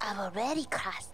I've already crossed.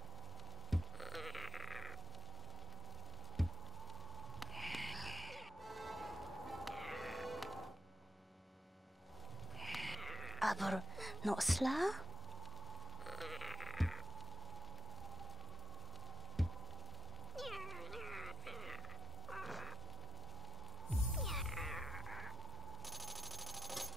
Aber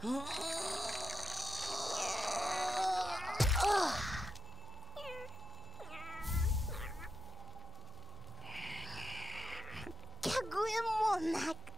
客へもなく。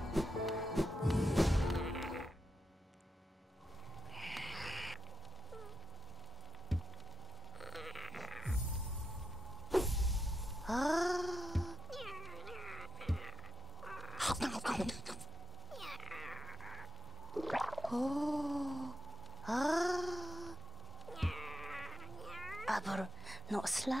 Aber Nosla?